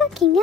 cooking?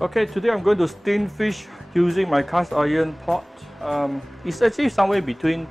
Okay, today I'm going to steam fish using my cast iron pot. Um, it's actually somewhere between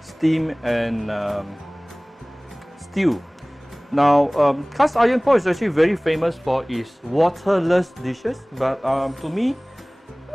steam and um, stew. Now, um, cast iron pot is actually very famous for its waterless dishes, but um, to me,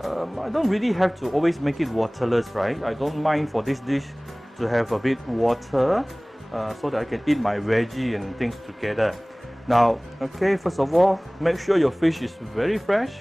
um, I don't really have to always make it waterless, right? I don't mind for this dish to have a bit water uh, so that I can eat my veggie and things together. Now, okay, first of all, make sure your fish is very fresh.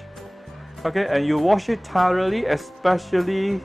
Okay, and you wash it thoroughly, especially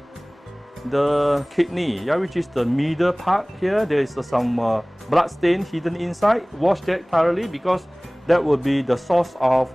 the kidney, yeah, which is the middle part here. There is uh, some uh, blood stain hidden inside. Wash that thoroughly because that will be the source of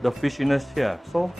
the fishiness here. So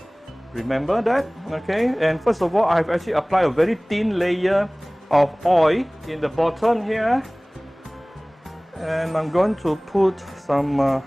remember that, okay? And first of all, I've actually applied a very thin layer of oil in the bottom here and I'm going to put some uh,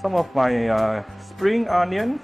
some of my uh, spring onion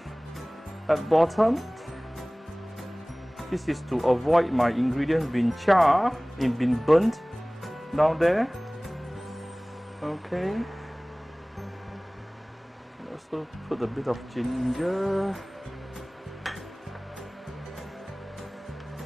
at bottom. This is to avoid my ingredients being charred and being burnt down there. Okay. Also put a bit of ginger.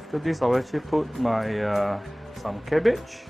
After this I'll actually put my uh, some cabbage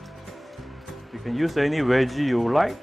can use any veggie you like.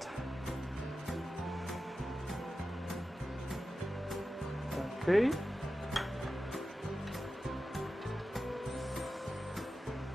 Okay.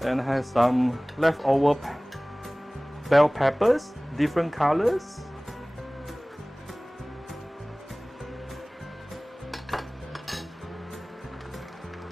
And has some leftover bell peppers, different colors.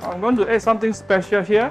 I'm going to add something special here,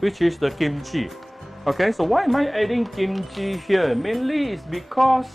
which is the kimchi. Okay, so why am I adding kimchi here? Mainly it's because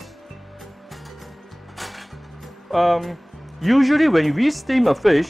um, usually when we steam a fish,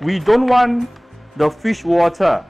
we don't want the fish water.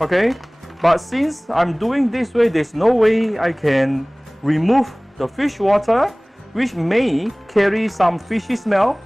Okay, but since I'm doing this way, there's no way I can remove the fish water, which may carry some fishy smell.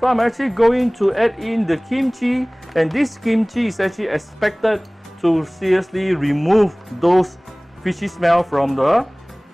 So I'm actually going to add in the kimchi, and this kimchi is actually expected to seriously remove those fishy smell from the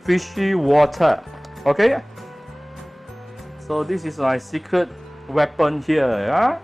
fishy water. Okay? So this is my secret weapon here. Yeah?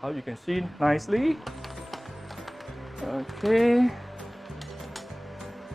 How you can see nicely. Okay.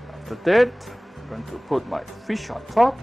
After that, I'm going to put my fish on top.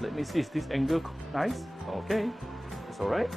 Let me see, is this angle nice? Okay, it's all right.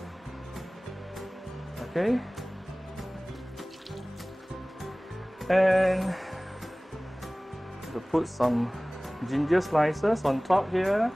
Okay, and to put some ginger slices on top here.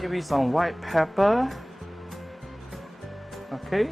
Give me some white pepper. Okay.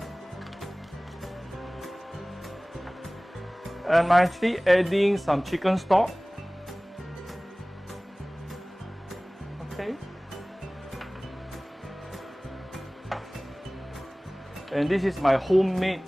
And I'm actually adding some chicken stock and this is my homemade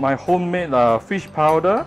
my homemade uh, fish powder.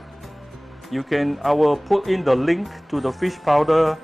You can I will put in the link to the fish powder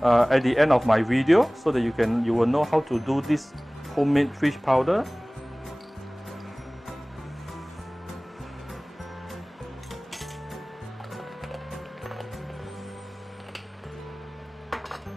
uh, at the end of my video so that you can you will know how to do this homemade fish powder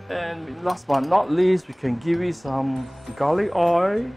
And last but not least, we can give it some garlic oil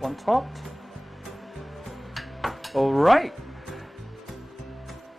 on top. All right.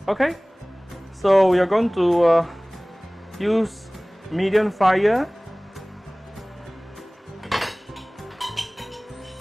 Okay. So we are going to uh, use medium fire.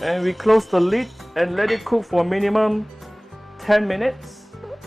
And we close the lid and let it cook for minimum 10 minutes.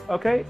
Okay.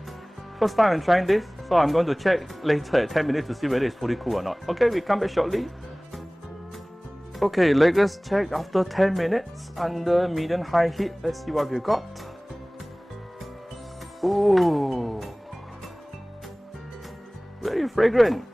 First time I'm trying this. So I'm going to check later at 10 minutes to see whether it's fully cool or not. Okay, we come back shortly. Okay, let us check after 10 minutes under medium high heat. Let's see what we got. Ooh, very fragrant.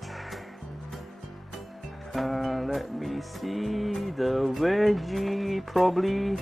Uh, let me see, the veggie probably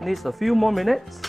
needs a few more minutes.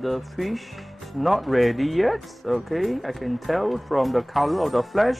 The fish not ready yet okay I can tell from the color of the flesh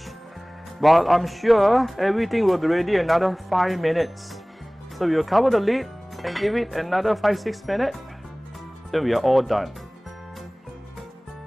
but I'm sure everything will be ready another 5 minutes so we'll cover the lid and give it another 5-6 minutes then we are all done.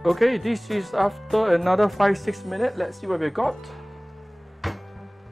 Okay, this is after another 5-6 minutes. Let's see what we got.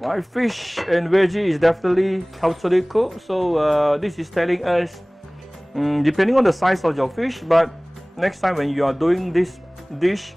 My fish and veggie is definitely totally cooked. So uh, this is telling us, um, depending on the size of your fish, but next time when you are doing this dish,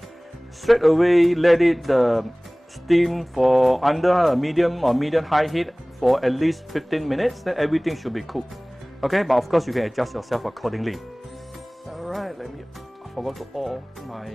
straight away let it uh, steam for under a medium or medium high heat for at least 15 minutes, then everything should be cooked. Okay, but of course you can adjust yourself accordingly. Alright, let me, I forgot to off my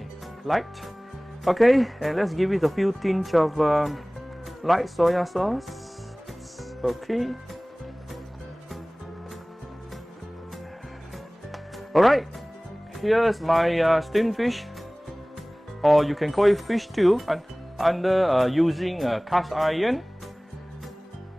light. Okay, and let's give it a few tinge of um, light soya sauce. Okay. Alright, here's my uh, steamed fish, or you can call it fish stew, under uh, using a cast iron.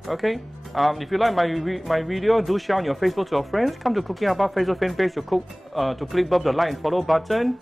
Okay, um, if you like my my video, do share on your Facebook to your friends. Come to Cooking Appa Facebook fan page to cook uh, to click above the like and follow button.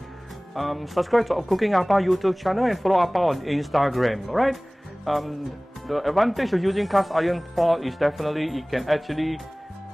Um, subscribe to Cooking Appa YouTube channel and follow Appa on Instagram. All right. Um, the advantage of using cast iron pot is definitely it can actually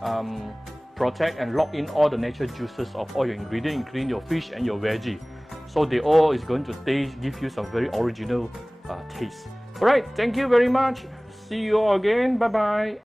um, protect and lock in all the natural juices of all your ingredients, including your fish and your veggie. So they all is going to taste, give you some very original uh, taste. All right. Thank you very much. See you all again. Bye bye.